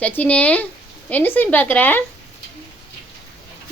சச்சினே என்ன செய்யும் பார்க்குற?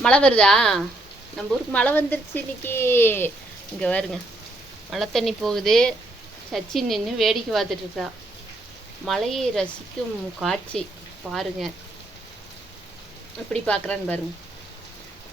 மழை வருதா? நம்ம ஊருக்கு மழை வந்துருச்சு இன்னைக்கு. இங்கே வருங்க மழை தண்ணி போகுது. சச்சின் நின்று வேடிக்கை பார்த்துட்ருக்கா மழையை ரசிக்கும் காட்சி பாருங்க. எப்படி பார்க்குறான்னு பாருங்க.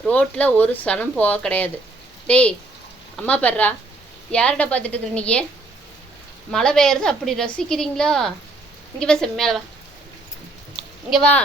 ரோட்டில் ஒரு சனம் போக கிடையாது. டேய் அம்மா பர்றா யார்கிட்ட பார்த்துட்டு இருக்கிற நீங்கள் மழை பெய்யறது அப்படி ரசிக்கிறீங்களா? இங்கே வா சாமி வா. இங்கே வா.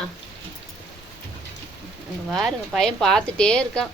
அங்கே பாருங்க பையன் பார்த்துட்டே இருக்கான்.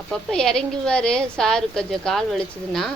அப்பப்போ இறங்குவார். சாரு கொஞ்சம் கால் வலிச்சதுன்னா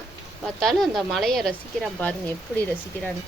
பார்த்தாலும் அந்த மலையை ரசிக்கிறான் பாருங்க எப்படி ரசிக்கிறான்னு.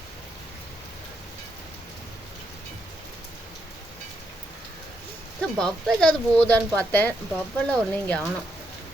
பப்ப ஏதாவது போகுதான்னு பார்த்தேன். பப்பெல்லாம் ஒன்றும் இங்கே ஆனோம்.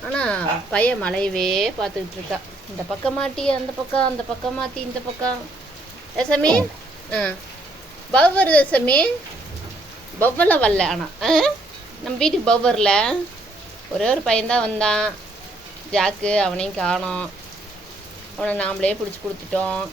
ஆனால் பையன் மலையவே பார்த்துக்கிட்டு இருக்கா இந்த பக்கம் மாட்டி அந்த பக்கம் அந்த பக்கம் மாற்றி இந்த பக்கம். ஏ ஆ. பவ் வருது சமி பவ்வெல்லாம் வரல ஆனால் ஆ? நம்ம வீட்டுக்கு பவ் வரல ஒரே ஒரு பையன்தான் வந்தான். ஜாக்கு அவனையும் காணோம். அவனை நாமளே பிடிச்சி கொடுத்துட்டோம்.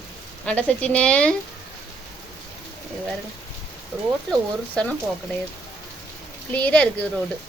அட சச்சினே. இது ரோட்டில் ஒரு சனம் போக கிடையாது. கிளியராக இருக்குது ரோடு.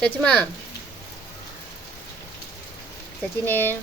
சச்சிமா. சச்சினே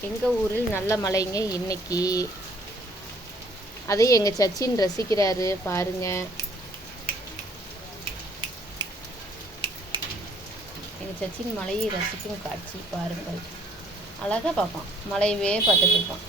எங்கள் ஊரில் நல்ல மழைங்க இன்னைக்கு? அதை எங்கள் சச்சின் ரசிக்கிறாரு பாருங்க. எங்கள் சச்சின் மலையை ரசிக்கும் காட்சி பாருங்கள். அழகாக பார்ப்பான். மலையவே பார்த்துட்டு இருப்பான்.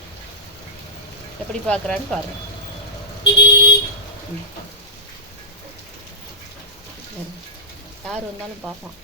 எப்படி பார்க்குறான்னு பாருங்க. யார் வந்தாலும் பார்ப்பான்.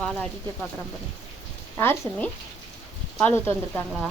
வாழை அடிக்க பார்க்குறான் பாரு யார் சாமி? பால் ஊற்ற வந்திருக்காங்களா?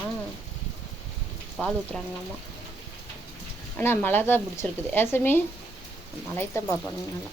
பால் ஊற்றுறாங்களாமா ஆனால் மழை தான் பிடிச்சிருக்குது. ஏன் சாமி? மழை தான் பார்ப்பானுங்க நல்லா.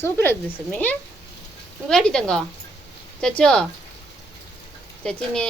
சூப்பராக இருக்குது சாமி. வேடி தங்கம் சச்சோ. சச்சினே.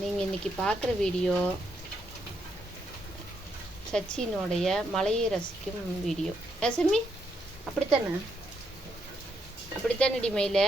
நீங்கள் இன்றைக்கி பார்க்குற வீடியோ சச்சினுடைய மலையை ரசிக்கும் வீடியோ. எசமி அப்படித்தானே? அப்படித்தானடி மயில?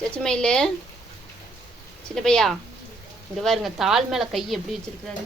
சச்சி மயில? சின்ன பையா பாருங்க தாள் மேலே கை எப்படி வச்சுருக்குறாரு?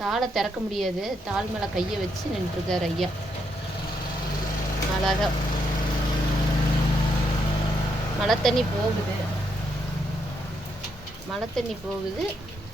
தாளை திறக்க முடியாது. தாள் மேலே கையை வச்சு நின்றுருக்கார் ஐயா. அழகாக மழை தண்ணி போகுது. மழை தண்ணி போகுது.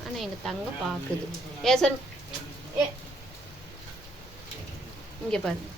ஆனால் எங்கள் தங்க பார்க்குது ஏசன் ஏ. இங்கே பாருங்க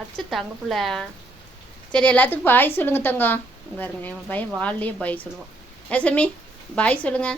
அச்சு தங்க பிள்ள. சரி எல்லாத்துக்கும் பாய் சொல்லுங்க தங்கம். பாருங்க என் பையன் வாள்லேயே பாய் சொல்லுவான். ஏசமி பாய் சொல்லுங்க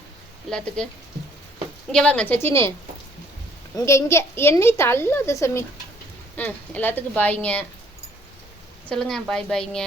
எல்லாத்துக்கு. இங்கே வாங்க சச்சினு. இங்கே இங்கே. என்னை தள்ளாத சமி ஆ எல்லாத்துக்கும் பாய்ங்க. சொல்லுங்க பாய் பாய்ங்க.